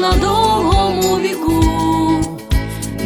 на довгому віку,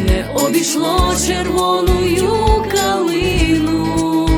не обійшло червоною калину,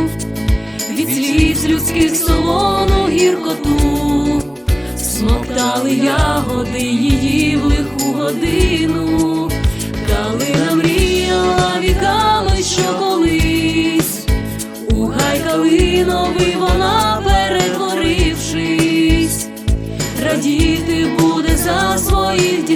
від сліз людських солону гіркоту, смоктали ягоди її в лиху годину, калина мріяла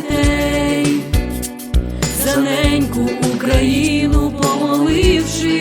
дітей, за неньку Україну помолившись,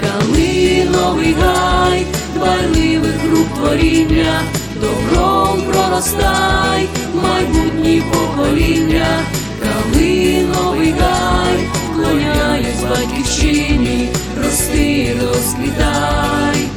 калиновий гай, дбайливих рук творіння, добром проростай, майбутні покоління, калиновий гай, вклоняюсь батьківщині, рости, розквітай,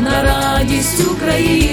на радість Україні.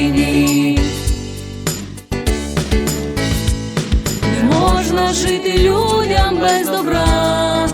Жити людям без добра,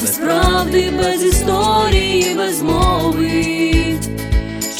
без правди, без історії, без мови.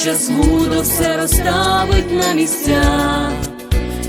Час мудро все розставить на місця,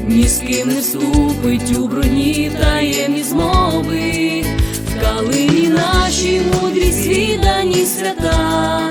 ні з ким не вступить у брудні таємні змови, в калині наші мудрі свідані свята,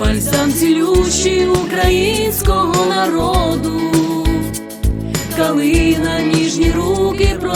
бальзам цілющий українського народу калина ніжні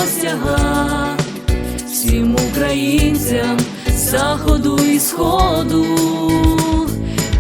простяга всім українцям заходу і сходу,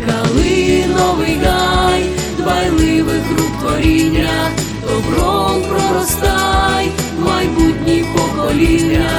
калиновий гай, дбайливих рук творіння, добром проростай, майбутні покоління,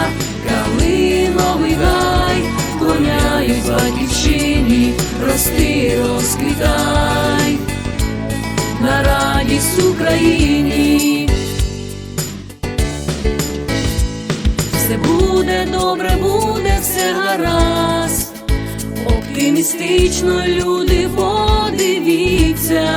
калиновий гай, вклоняють батьківщині, рости, розквітай. На радість Україні. Буде добре, буде все гаразд. Оптимістично люди подивіться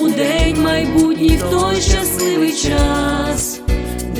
у день майбутній в той щасливий час,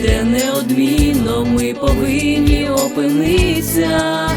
де неодмінно ми повинні опинитися,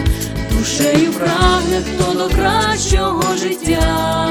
душею прагне хто до кращого життя.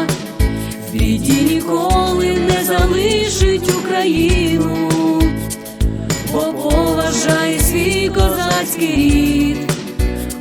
В біді ніколи не залишить Україну, козацький рід,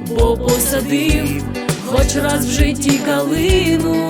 бо посадив хоч раз в житті калину,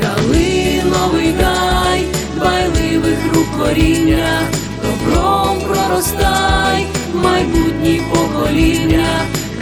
калиновий гай, дбайливих рук коріння, добром проростай, майбутні покоління,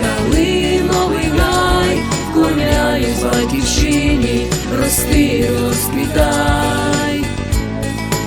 калиновий гай, вклоняюсь батьківщині, рости, розквітай,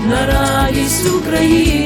на радість Україні.